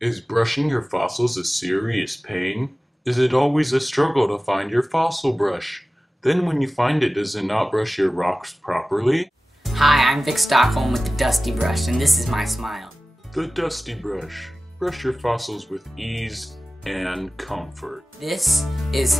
Is brushing your fossils a serious pain? Is it always a struggle to find your fossil brush? Then when you find it, does it not brush your rocks properly? Hi, I'm Vic Stockholm with the Dusty Brush, and this is my smile. The Dusty Brush. Brush your fossils with ease and comfort. This is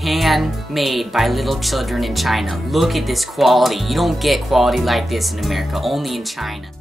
handmade by little children in China. Look at this quality. You don't get quality like this in America, only in China.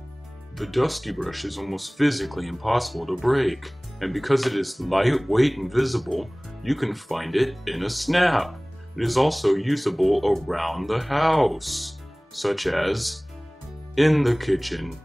The Dusty Brush is almost physically impossible to break, and because it is lightweight and visible, you can find it in a snap. It is also usable around the house, such as in the kitchen,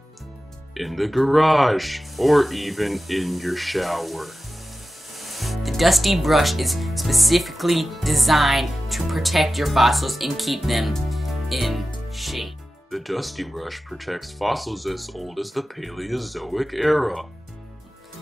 in the garage, or even in your shower. The Dusty Brush is specifically designed to protect your fossils and keep them in shape. The Dusty Brush protects fossils as old as the Paleozoic era.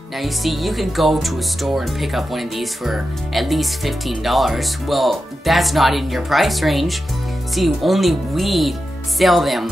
Now you see, you can go to a store and pick up one of these for at least $15. Well, that's not in your price range. See, only we sell them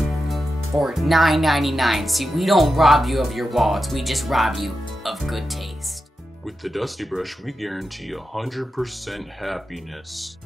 for $9.99. See, we don't rob you of your wallets, we just rob you of good taste. With the Dusty Brush, we guarantee 100% happiness.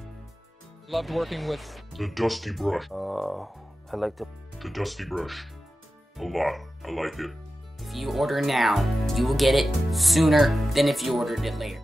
Loved working with The Dusty Brush. Uh, I like to The Dusty Brush. A lot. I like it. If you order now, you will get it sooner than if you ordered it later.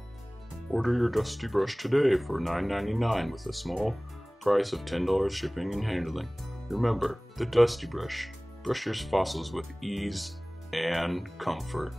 Order your Dusty Brush today for $9.99 with a small price of $10 shipping and handling. Remember, the Dusty Brush. Brush your fossils with ease and comfort.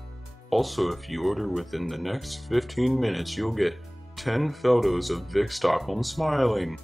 Also, if you order within the next 15 minutes, you'll get 10 photos of Vic Stockholm smiling.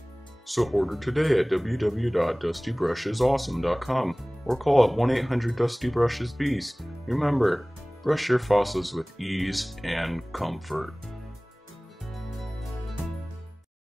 So order today at www.dustybrushisawesome.com or call up 1-800-DUSTY-BRUSHES-BEAST. Remember, brush your fossils with ease and comfort.